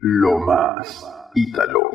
Lo más ítalo.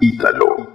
Ítalo.